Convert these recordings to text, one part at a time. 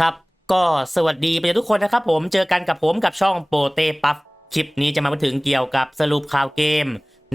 ครับก็สวัสดีไปทุกคนนะครับผมเจอกันกับผมกับช่องโปเตปัฟคลิปนี้จะมาพูดถึงเกี่ยวกับสรุปข่าวเกม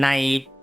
ใน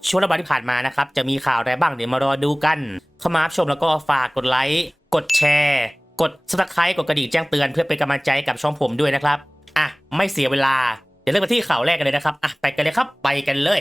ช่วงระบาดที่ผ่านมานะครับ จะมีข่าวอะไรบ้างเดี๋ยวมารอดูกัน เข้ามาชมแล้วก็ฝากกดไลค์กดแชร์ กด subscribe กดกระดิ่งแจ้งเตือนเพื่อเป็นกำลังใจกับช่องผมด้วยนะครับอะไม่เสียเวลา เดี๋ยวเริ่มกันที่ข่าวแรกกันเลยนะครับอะไปกันเลยครับไปกันเลย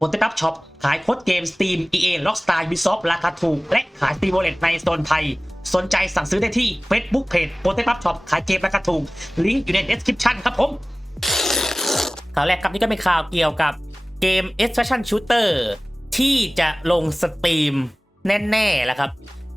โปเตปับช็อปขายโค้ดเกม Steam EA Rockstar Ubisoft ราคาถูก และขาย Steam Wallet ในโซนไทย สนใจสั่งซื้อได้ที่ Facebook Page โปเตปับช็อปขายเกมราคาถูก ลิงก์อยู่ใน description ครับผมข่าวแรกครับนี่ก็เป็นข่าวเกี่ยวกับเกม Extraction Shooter ที่จะลงสตรีมแน่ๆแล้วครับ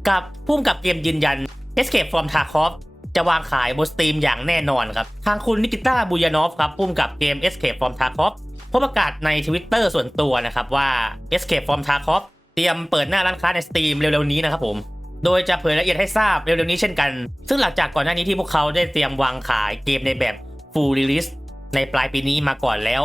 กับพุ่มกับเกมยืนยัน Escape from Tarkov จะวางขายบนสตรีมอย่างแน่นอนครับ ทางคุณนิกิต้าบูยานอฟครับพุ่มกับเกม Escape from Tarkov พบประกาศใน Twitter ส่วนตัวนะครับว่า Escape from Tarkov เตรียมเปิดหน้าร้านค้าใน Steam เร็วๆนี้นะครับผม โดยจะเผยรายละเอียดให้ทราบเร็วๆนี้เช่นกัน ซึ่งหลังจากก่อนหน้านี้ที่พวกเขาได้เตรียมวางขายเกมในแบบ Full Release ในปลายปีนี้มาก่อนแล้ว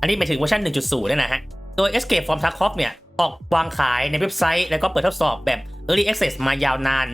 อันนี้หมายถึงเวอร์ชัน1.0นั่นนะฮะ โดย Escape from Tarkov เนี่ยออกวางขายในเว็บไซต์ แล้วก็เปิดทดสอบแบบ Early Access มายาวนาน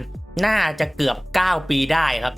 น่าจะเกือบ 9 ปีได้ครับ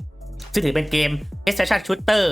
ซึ่งถือเป็นเกม Extraction Shooter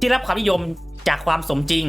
ที่รับความนิยมจากความสมจริง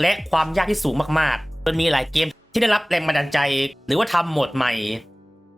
และความยากที่สูงมากๆจนมีหลายเกมที่ได้รับแรงบันดาลใจ หรือว่าทำโหมดใหม่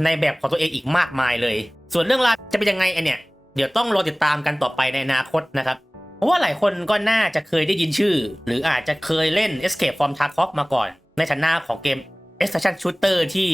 ในแบบของตัวเองอีกมากมายเลย ส่วนเรื่องราวจะเป็นยังไงอันเนี่ย เดี๋ยวต้องรอติดตามกันต่อไปในอนาคตนะครับ เพราะว่าหลายคนก็น่าจะเคยได้ยินชื่อ หรืออาจจะเคยเล่น Escape from Tarkov มาก่อน ในฐานะของเกม Extraction Shooter ที่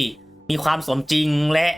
มีความสมจริงและ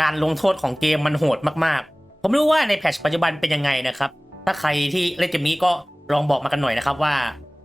การลงโทษของเกมมันโหดมากๆ ผมไม่รู้ว่าในแพทช์ปัจจุบันเป็นยังไงนะครับ ถ้าใครที่เล่นเกมนี้ก็ลองบอกมากันหน่อยนะครับว่า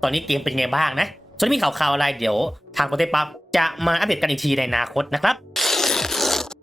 ตอนนี้เกมเป็นไงบ้างนะส่วนที่มีข่าวๆอะไรเดี๋ยวทางโปรเตปับจะมาอัปเดตกันอีกทีในอนาคตนะครับ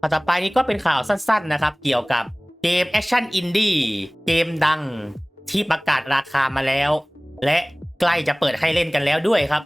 ข่าวต่อไปนี้ก็เป็นข่าวสั้นๆนะครับ เกี่ยวกับเกมแอคชั่นอินดี้เกมดังที่ประกาศราคามาแล้ว และใกล้จะเปิดให้เล่นกันแล้วด้วยครับ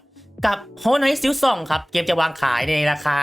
กับ h o n i g h t Still Song ครับ เกมจะวางขายในราคา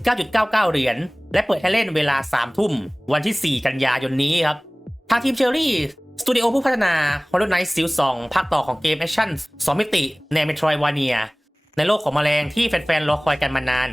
19.99 เหรียญและเปิดให้เล่นเวลา 3 ทุ่ม วันที่ 4 กันยายนนี้ครับ ทางทีมเชอรี่ สตูดิโอผู้พัฒนา Hollow Knight Still Song ภาคต่อของเกมแอคชั่น2มิติใน Metroidvania ในโลกของแมลงที่แฟนๆ รอคอยกันมานาน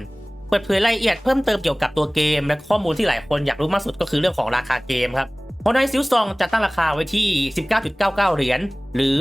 เปิดเผยรายละเอียดเพิ่มเติมเกี่ยวกับตัวเกม และข้อมูลที่หลายคนอยากรู้มากสุดก็คือเรื่องของราคาเกมครับ Hollow Knight Still Song จะตั้งราคาไว้ที่ 19.99 เหรียญหรือ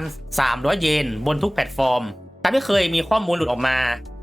2,300 เยน บนทุกแพลตฟอร์ม ตามที่เคยมีข้อมูลหลุดออกมา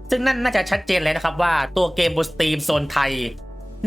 ซึ่งนั่นน่าจะชัดเจนแล้วนะครับว่าตัวเกมบนสตรีมโซนไทย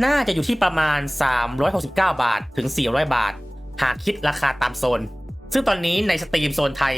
น่าจะอยู่ที่ประมาณ 369 บาทถึง 400 บาท หากคิดราคาตามโซน ซึ่งตอนนี้ในสตรีมโซนไทย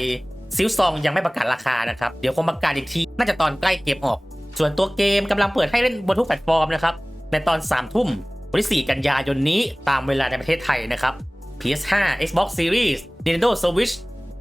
ซิลซองยังไม่ประกาศราคานะครับ เดี๋ยวคงประกาศอีกที น่าจะตอนใกล้เกมออก ส่วนตัวเกมกำลังเปิดให้เล่นบนทุกแพลตฟอร์มนะครับ ในตอน 3 ทุ่มวันที่4กันยายนนี้ตามเวลาในประเทศไทยนะครับ PS5 Xbox Series Nintendo Switch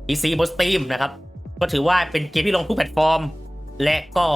PC บน Steam นะครับ ก็ถือว่าเป็นเกมที่ลงทุกแพลตฟอร์ม และก็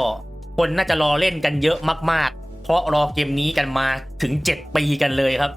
คนน่าจะรอเล่นกันเยอะมาก ๆ เพราะรอเกมนี้กันมาถึง 7 ปีกันเลยครับ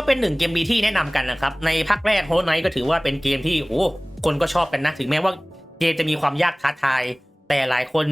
ก็เป็นหนึ่งเกมบีที่แนะนำกันนะครับ ในภาคแรกโฮไนก็ถือว่าเป็นเกมที่โอ้คนก็ชอบกันนะ ถึงแม้ว่าเกมจะมีความยากท้าทาย แต่หลายคน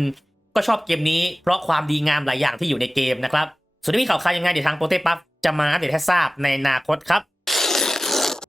ก็ชอบเกมนี้ เพราะความดีงามหลายอย่างที่อยู่ในเกมนะครับ ส่วนที่มีข่าวคราวยังไงเดี๋ยวทางโปรเตปัฟจะมาอัปเดตให้ทราบในอนาคตครับ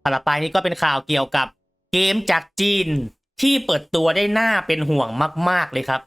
ต่อไปนี้ก็เป็นข่าวเกี่ยวกับเกมจากจีนที่เปิดตัวได้หน้าเป็นห่วงมาก ๆ เลยครับ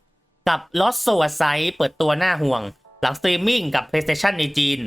กับ Lost Soul s i เปิดตัวหน้าห่วง หลังสตรีมมิ่งกับ PlayStation ในจีน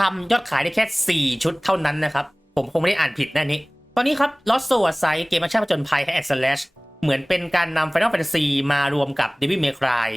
ทำยอดขายได้แค่ 4 ชุดเท่านั้นนะครับ ผมคงไม่ได้อ่านผิดแนะนี้ ตอนนี้ครับ Lost Souls เกมแอคชั่นผจญภัยให้แอดสแลชเหมือนเป็นการนำ Final Fantasy มารวมกับ Devil May Cry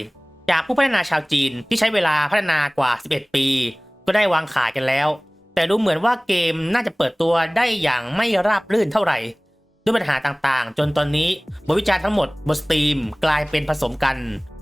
จากผู้พัฒนาชาวจีนที่ใช้เวลาพัฒนากว่า 11 ปี ก็ได้วางขายกันแล้ว แต่ดูเหมือนว่าเกมน่าจะเปิดตัวได้อย่างไม่ราบรื่นเท่าไหร่ ด้วยปัญหาต่างๆ จนตอนนี้บทวิจารณ์ทั้งหมดบนสตรีมกลายเป็นผสมกัน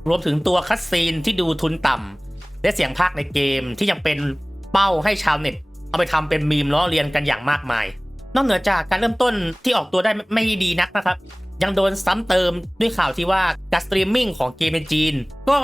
รวมถึงตัวคัตซีนที่ดูทุนต่ำและเสียงภาคในเกมที่ยังเป็น เป้าให้ชาวเน็ต เอาไปทำเป็นมีมล้อเลียนกันอย่างมากมาย นอกเหนือจากการเริ่มต้นที่ออกตัวได้ไม่ดีนักนะครับ ยังโดนซ้ำเติมด้วยข่าวที่ว่าการสตรีมมิ่งของเกมในจีน ก็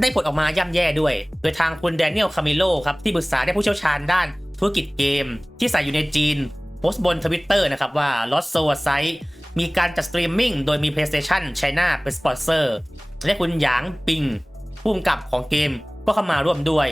ได้ผลออกมาย่ำแย่ด้วย โดยทางคุณแดเนียลคามิโลครับที่ปรึกษาได้ผู้เชี่ยวชาญด้านธุรกิจเกม ที่ใส่อยู่ในจีนโพสต์บนทวิตเตอร์นะครับว่า Lost Soul Aside มีการจัดสตรีมมิ่งโดยมี PlayStation China เป็นสปอนเซอร์ และคุณหยางปิงผู้กำกับของเกมก็เข้ามาร่วมด้วย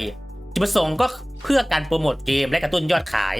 จุดประสงค์ก็เพื่อการโปรโมทเกมและกระตุ้นยอดขาย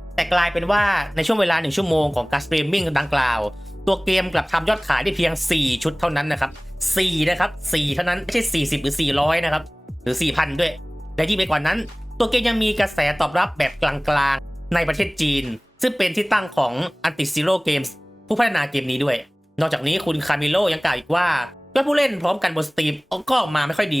แต่กลายเป็นว่าในช่วงเวลา 1 ชั่วโมงของการสตรีมมิ่งดังกล่าว ตัวเกมกลับทำยอดขายได้เพียง 4 ชุดเท่านั้นนะครับ 4 นะครับ 4 เท่านั้นไม่ใช่ 40 หรือ 400 นะครับ หรือ 4,000 ด้วย และที่ไปกว่านั้น ตัวเกมยังมีกระแสตอบรับแบบกลางๆ ในประเทศจีน ซึ่งเป็นที่ตั้งของ Anti Zero Games ผู้พัฒนาเกมนี้ด้วย นอกจากนี้คุณคามิโลยังกล่าวอีกว่ายอดผู้เล่นพร้อมกันบนสตรีมก็มาไม่ค่อยดี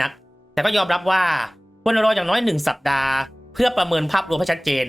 นัก แต่ก็ยอมรับว่า ควรรออย่างน้อยหนึ่งสัปดาห์ เพื่อประเมินภาพรวมให้ชัดเจน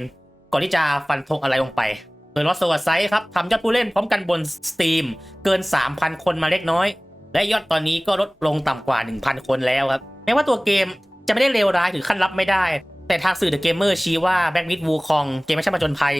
ก่อนที่จะฟันธงอะไรลงไป โดยลอสโซไซครับทำยอดผู้เล่นพร้อมกันบนสตรีมเกิน 3,000 คนมาเล็กน้อย และยอดตอนนี้ก็ลดลงต่ำกว่า 1,000 คนแล้วครับแม้ว่าตัวเกมจะไม่ได้เลวร้ายถึงขั้นรับไม่ได้ แต่ทางสื่อ The Gamer ชี้ว่าแบ็กมิดวูคองเกมแอคชั่นผจญภัย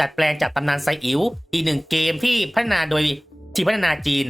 ดัดแปลงจากตำนานไซอิ๋วอีกหนึ่งเกมที่พัฒนาโดยทีมพัฒนาจีน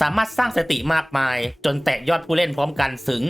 สามารถสร้างสติมากมาย จนแตะยอดผู้เล่นพร้อมกันถึง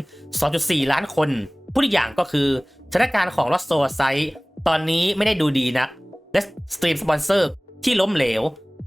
2.4 ล้านคน พูดอีกอย่างก็คือสถานการณ์ของ Lost Soul Site ตอนนี้ไม่ได้ดูดีนัก และสตรีมสปอนเซอร์ที่ล้มเหลว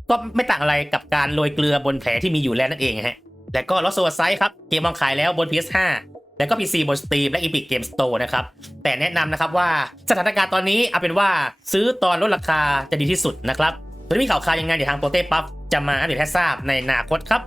ก็ไม่ต่างอะไรกับการโรยเกลือบนแผลที่มีอยู่แล้วนั่นเองฮะและก็ Lost Soul Site ครับ เกมวางขายแล้วบน PS5 แล้วก็ PC บน Steam และ Epic Game Store นะครับ แต่แนะนำนะครับว่าสถานการณ์ตอนนี้เอาเป็นว่าซื้อตอนลดราคาจะดีที่สุดนะครับส่วนที่มีข่าวคราวยังไงเดี๋ยวทางโปรเต้ปั๊บจะมาอัปเดตให้ทราบในอนาคตครับ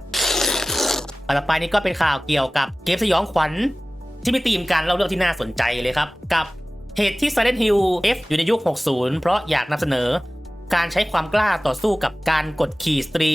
ต่อไปนี้ก็เป็นข่าวเกี่ยวกับเกมสยองขวัญ ที่มีธีมการเล่าเรื่องที่น่าสนใจเลยครับ กับเหตุที่ Silent Hill F อยู่ในยุค 60 เพราะอยากนำเสนอ การใช้ความกล้าต่อสู้กับการกดขี่สตรี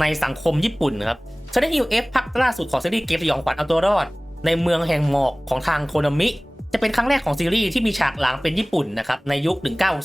ในสังคมญี่ปุ่นครับ Silent Hill F ภาคล่าสุดของซีรีส์เกมสยองขวัญเอาตัวรอด ในเมืองแห่งหมอกของทางโคนมิ จะเป็นครั้งแรกของซีรีส์ที่มีฉากหลังเป็นญี่ปุ่นนะครับในยุค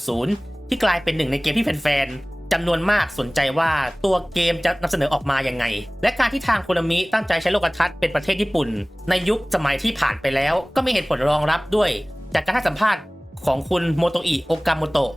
1960 ที่กลายเป็นหนึ่งในเกมที่แฟน จำนวนมากสนใจว่าตัวเกมจะนำเสนอออกมายังไง และการที่ทางโคนามิตั้งใจใช้โลกทัศน์เป็นประเทศญี่ปุ่น ในยุคสมัยที่ผ่านไปแล้ว ก็มีเหตุผลรองรับด้วย จากการให้สัมภาษณ์ของคุณโมโตอิโอกาโมโตะ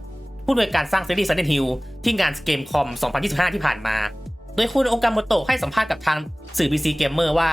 ผู้ดำนินการสร้างซีรีส์ Silent Hill ที่งานเกมคอม 2025 ที่ผ่านมา โดยคุณโอกาโมโตะให้สัมภาษณ์กับทางสื่อ PC Gamer ว่า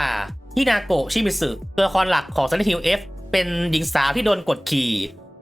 ฮินาโกะชิมิสึตัวละครหลักของ Silent Hill F เป็นหญิงสาวที่โดนกดขี่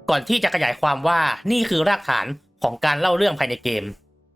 ก่อนที่จะขยายความว่านี่คือรากฐานของการเล่าเรื่องภายในเกม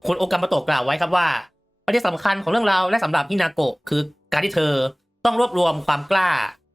คุณโอกาโมโตกล่าวไว้ครับว่าประเด็นสำคัญของเรื่องราวและสำหรับฮินาโกะคือการที่เธอต้องรวบรวมความกล้า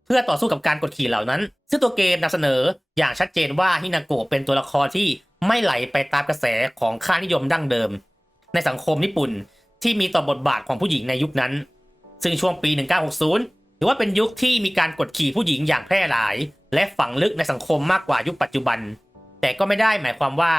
เพื่อต่อสู้กับการกดขี่เหล่านั้น ซึ่งตัวเกมนำเสนออย่างชัดเจนว่าฮินาโกะเป็นตัวละครที่ไม่ไหลไปตามกระแสของค่านิยมดั้งเดิม ในสังคมญี่ปุ่นที่มีต่อบทบาทของผู้หญิงในยุคนั้น ซึ่งช่วงปี 1960 ถือว่าเป็นยุคที่มีการกดขี่ผู้หญิงอย่างแพร่หลาย และฝังลึกในสังคมมากกว่ายุคปัจจุบัน แต่ก็ไม่ได้หมายความว่า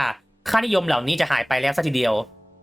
ค่านิยมเหล่านี้จะหายไปแล้วสัทีเดียว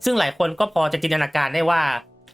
ซึ่งหลายคนก็พอจะจินตนาการได้ว่า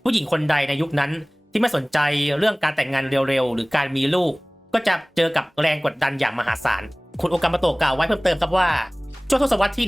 ผู้หญิงคนใดในยุคนั้นที่ไม่สนใจเรื่องการแต่งงานเร็วๆ หรือการมีลูก ก็จะเจอกับแรงกดดันอย่างมหาศาล คุณโอกามาโตะกล่าวไว้เพิ่มเติมครับว่า ช่วงทศวรรษที่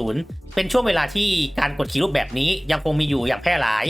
1960 เป็นช่วงเวลาที่การกดขี่รูปแบบนี้ยังคงมีอยู่อย่างแพร่หลาย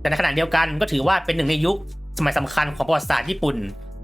แต่ในขณะเดียวกันก็ถือว่าเป็นหนึ่งในยุคสมัยสำคัญของประวัติศาสตร์ญี่ปุ่น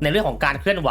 ในเรื่องของการเคลื่อนไหว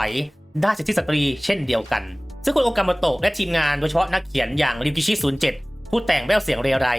ด้านสิทธิสตรีเช่นเดียวกัน ซึ่งคุณโอกามาโตะและทีมงานโดยเฉพาะนักเขียนอย่างริวกิชิ 07 ผู้แต่งแววเสียงเรไร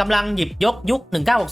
กำลังหยิบยกยุค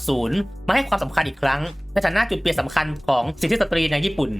1960 มาให้ความสำคัญอีกครั้งในฐานะจุดเปลี่ยนสำคัญของสิทธิสตรีในญี่ปุ่น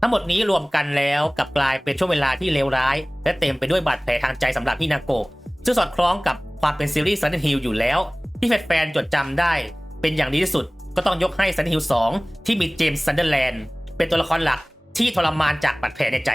ทั้งหมดนี้รวมกันแล้วกลับกลายเป็นช่วงเวลาที่เลวร้าย และเต็มไปด้วยบาดแผลทางใจสำหรับฮินาโกะซึ่งสอดคล้องกับความเป็นซีรีส์ Silent Hill อยู่แล้ว ที่แฟนๆจดจำได้ เป็นอย่างดีที่สุดก็ต้องยกให้ Silent Hill 2ที่มีเจมส์ซันเดอร์แลนด์เป็นตัวละครหลักที่ทรมานจากบาดแผลในใจ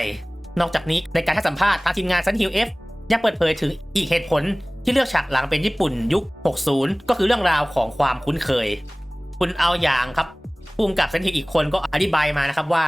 นอกจากนี้ในการให้สัมภาษณ์ทางทีมงาน Silent Hill F ยังเปิดเผยถึงอีกเหตุผล ที่เลือกฉากหลังเป็นญี่ปุ่นยุค 60 ก็คือเรื่องราวของความคุ้นเคย คุณเอาอย่างครับภูมิกับ Silent Hill อีกคนก็อธิบายมานะครับว่า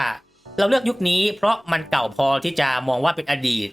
เราเลือกยุคนี้เพราะมันเก่าพอที่จะมองว่าเป็นอดีต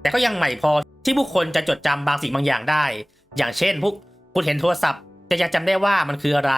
แต่ก็ยังใหม่พอที่ผู้คนจะจดจำบางสิ่งบางอย่างได้ อย่างเช่นพวกคุณเห็นโทรศัพท์จะยังจำได้ว่ามันคืออะไร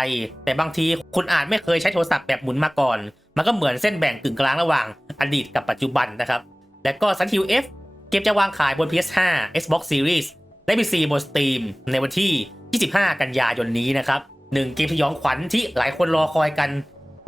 แต่บางทีคุณอาจไม่เคยใช้โทรศัพท์แบบหมุนมาก่อน มันก็เหมือนเส้นแบ่งกึ่งกลางระหว่างอดีตกับปัจจุบันนะครับ และก็ Silent Hill F เกมจะวางขายบน PS5 Xbox Series และ PC บน Steam ในวันที่ 25 กันยายนนี้นะครับหนึ่งเกมที่ย้อนขวัญที่หลายคนรอคอยกัน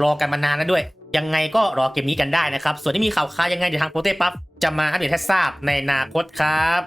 รอกันมานานแล้วด้วย ยังไงก็รอเกมนี้กันได้นะครับ ส่วนที่มีข่าวคราวยังไงเดี๋ยวทางโปรเต้ปั๊บจะมาอัปเดตให้ทราบในอนาคตครับ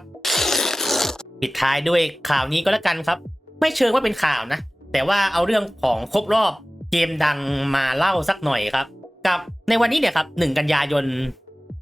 ปิดท้ายด้วยข่าวนี้ก็แล้วกันครับ ไม่เชิงว่าเป็นข่าวนะ แต่ว่าเอาเรื่องของครบรอบเกมดังมาเล่าสักหน่อยครับ กับในวันนี้เนี่ยครับ 1 กันยายน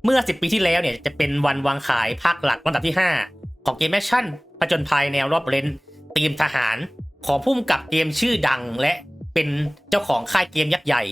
เมื่อ 10 ปีที่แล้วเนี่ยจะเป็นวันวางขายภาคหลักลำดับที่ 5 ของเกมแอคชั่น จญภัยแนวรอบเลนทีมทหารของพุ่มกับเกมชื่อดังและเป็นเจ้าของค่ายเกมยักษ์ใหญ่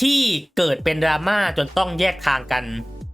ที่เกิดเป็นดราม่าจนต้องแยกทางกัน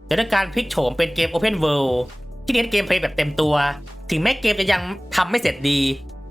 แต่ด้วยการพลิกโฉมเป็นเกม Open World ที่เน้นเกมเพลย์แบบเต็มตัว ถึงแม้เกมจะยังทำไม่เสร็จดี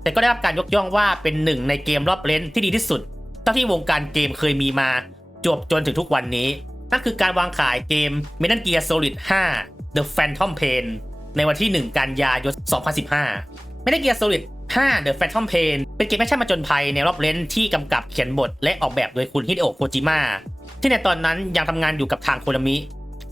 แต่ก็ได้รับการยกย่องว่าเป็นหนึ่งในเกมรอบเลนที่ดีที่สุดเท่าที่วงการเกมเคยมีมาจบจนถึงทุกวันนี้ นั่นคือการวางขายเกม Metal Gear Solid 5 The Phantom Pain ในวันที่ 1 กันยายน 2015 Metal Gear Solid 5 The Phantom Pain เป็นเกมแอคชั่นมาจนภัยในรอบเลนที่กำกับเขียนบทและออกแบบโดยคุณฮิเดโอะโคจิมะที่ในตอนนั้นยังทำงานอยู่กับทางโคนามิ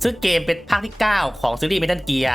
ซึ่งเกมเป็นภาคที่ 9 ของซีรีส์ Metal Gear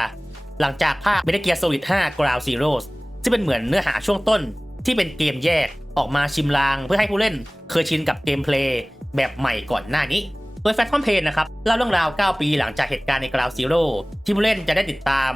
หลังจากภาค Metal Gear Solid 5 Ground Zeroes ซึ่งเป็นเหมือนเนื้อหาช่วงต้นที่เป็นเกมแยกออกมาชิมลางเพื่อให้ผู้เล่น เคยชินกับเกมเพลย์แบบใหม่ก่อนหน้านี้ โดย Phantom Pain นะครับเล่าเรื่องราว 9 ปีหลังจากเหตุการณ์ใน Ground Zero ที่ผู้เล่นจะได้ติดตาม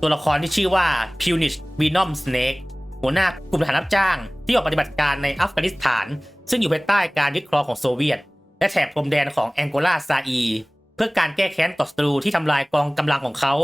ตัวละครที่ชื่อว่า Punish Venom Snake หัวหน้ากลุ่มทหารรับจ้าง ที่ออกปฏิบัติการในอัฟกานิสถาน ซึ่งอยู่ภายใต้การยึดครองของโซเวียต และแถบพรมแดนของแองโกลาซาอีเพื่อการแก้แค้นต่อศัตรูที่ทำลายกองกำลังของเขา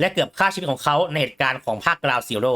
และเกือบฆ่าชีวิตของเขาในเหตุการณ์ของภาคกราวซีโร่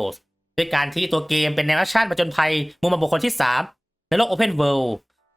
ด้วยการที่ตัวเกมเป็นแนวแอคชั่นประจนภัยมุมมองบุคคลที่ 3 ในโลก Open World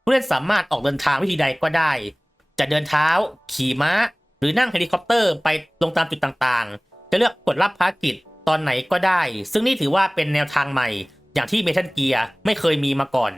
ผู้เล่นสามารถออกเดินทางวิธีใดก็ได้ จะเดินเท้า ขี่ม้า หรือนั่งเฮลิคอปเตอร์ไปลงตามจุดต่างๆ จะเลือกกดรับภารกิจตอนไหนก็ได้ ซึ่งนี่ถือว่าเป็นแนวทางใหม่ อย่างที่เมทัลเกียร์ไม่เคยมีมาก่อน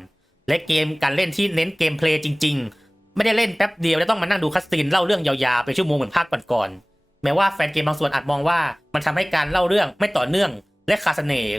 และเกมการเล่นที่เน้นเกมเพลย์จริง ๆ ไม่ได้เล่นแป๊บเดียวแล้วต้องมานั่งดูคัสซีนเล่าเรื่องยาวๆเป็นชั่วโมงเหมือนภาคก่อนๆ แม้ว่าแฟนเกมบางส่วนอาจมองว่ามันทำให้การเล่าเรื่องไม่ต่อเนื่อง และขาดเสน่ห์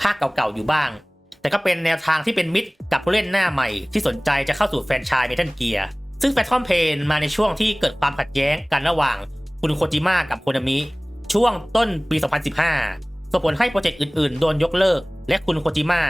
ภาคเก่าๆอยู่บ้าง แต่ก็เป็นแนวทางที่เป็นมิตรกับผู้เล่นหน้าใหม่ ที่สนใจจะเข้าสู่แฟรนไชส์เมทัลเกียร์ ซึ่งแฟททอมเพนมาในช่วงที่เกิดความขัดแย้งกันระหว่างคุณโคจิมะกับโคนามิช่วงต้นปี 2015 ส่งผลให้โปรเจกต์อื่นๆ โดนยกเลิก และคุณโคจิมะ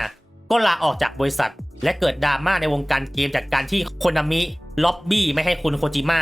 ก็ลาออกจากบริษัท และเกิดดราม่าในวงการเกมจากการที่โคนามิล็อบบี้ไม่ให้คุณโคจิมะ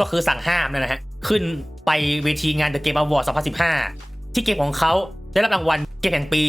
ก็คือสั่งห้ามนั่นนะฮะ ขึ้นไปเวทีงาน The Game Award 2015 ที่เกมของเขาได้รับรางวัลเกมแห่งปี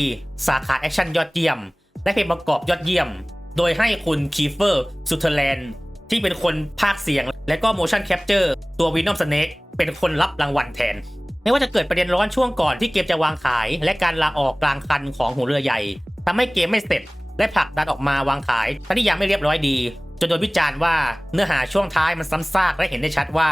สาขาแอคชั่นยอดเยี่ยม และเพลงประกอบยอดเยี่ยม โดยให้คุณคีเฟอร์สุเทอร์แลนด์ ที่เป็นคนพากย์เสียง และก็ motion capture ตัววินอมสเนกเป็นคนรับรางวัลแทน ไม่ว่าจะเกิดประเด็นร้อนช่วงก่อนที่เกมจะวางขาย และการลาออกกลางคันของหัวเรือใหญ่ทำให้เกมไม่เสร็จ และผลักดันออกมาวางขายทั้งที่ยังไม่เรียบร้อยดี จนโดนวิจารณ์ว่าเนื้อหาช่วงท้ายมันซ้ำซากและเห็นได้ชัดว่า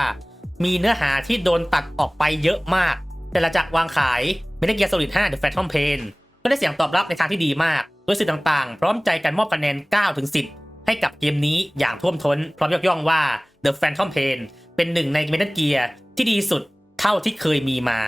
มีเนื้อหาที่โดนตัดออกไปเยอะมาก แต่หลังจากวางขาย Metal Gear Solid 5 The Phantom Pain ก็ได้เสียงตอบรับในทางที่ดีมาก โดยสื่อต่างๆ พร้อมใจกันมอบคะแนน 9 ถึง 10 ให้กับเกมนี้อย่างท่วมท้น พร้อมยกย่องว่า The Phantom Pain เป็นหนึ่งใน Metal Gear ที่ดีสุดเท่าที่เคยมีมา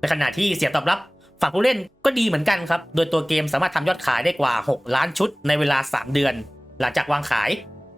ในขณะที่เสียงตอบรับฝั่งผู้เล่นก็ดีเหมือนกันครับ โดยตัวเกมสามารถทำยอดขายได้กว่า 6 ล้านชุดในเวลา 3 เดือน หลังจากวางขาย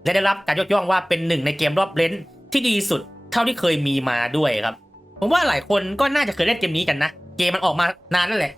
และได้รับการยกย่องว่าเป็นหนึ่งในเกมรอบเลนที่ดีสุดเท่าที่เคยมีมาด้วยครับ ผมว่าหลายคนก็น่าจะเคยเล่นเกมนี้กันนะ เกมมันออกมานานแล้วแหละ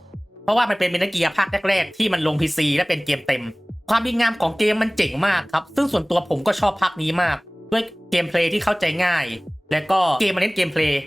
เพราะว่ามันเป็นเมนเกียร์ภาคแรกๆที่มันลง PC และเป็นเกมเต็ม ความดีงามของเกมมันเจ๋งมากครับ ซึ่งส่วนตัวผมก็ชอบภาคนี้มาก ด้วยเกมเพลย์ที่เข้าใจง่าย และก็เกมมันเน้นเกมเพลย์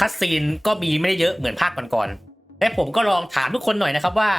คัสซีนก็มีไม่ได้เยอะเหมือนภาคก่อนๆและผมก็ลองถามทุกคนหน่อยนะครับว่า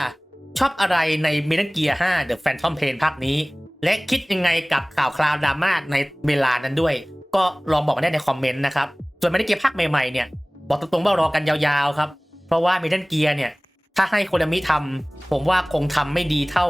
ชอบอะไรในเมนเกียร์5 The Phantom Pain ภาคนี้ และคิดยังไงกับข่าวคราวดราม่าในเวลานั้นด้วย ก็ลองบอกมาได้ในคอมเมนต์นะครับ ส่วนเมนเกียร์ภาคใหม่ๆเนี่ยบอกตรงๆว่ารอกันยาวๆครับ เพราะว่าเมทัลเกียร์เนี่ยถ้าให้โคนามิทำผมว่าคงทำไม่ดีเท่า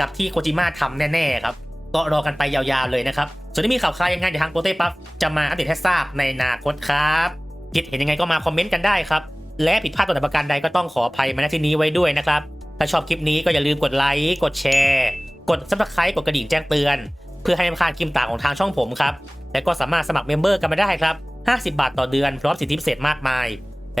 กับที่โคจิมะทำแน่ๆครับ ก็รอกันไปยาวๆเลยนะครับ ส่วนที่มีข่าวคราวยังไงเดี๋ยวทางโปรเต้ปั๊บจะมาอัปเดตให้ทราบในอนาคตครับคิดเห็นยังไงก็มาคอมเมนต์กันได้ครับ และผิดพลาดตัวไหนประการใดก็ต้องขออภัยมาณที่นี้ไว้ด้วยนะครับ ถ้าชอบคลิปนี้ก็อย่าลืมกดไลค์กดแชร์ กด subscribe กดกระดิ่งแจ้งเตือน เพื่อให้ไม่พลาดคลิปต่างของทางช่องผมครับและก็สามารถสมัครเมมเบอร์กันมาได้ครับ50 บาทต่อเดือนพร้อมสิทธิพิเศษมากมาย แล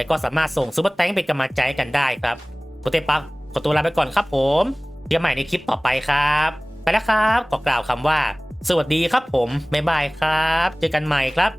ะก็สามารถส่งซุปเปอร์แตงเป็นกำลังใจกันได้ครับโปเต้ปั๊บขอตัวลาไปก่อนครับผม จอกันใหม่ในคลิปต่อไปครับ ไปแล้วครับขอกล่าวคำว่า สวัสดีครับผมบ๊ายบายครับ เจอกันใหม่ครับ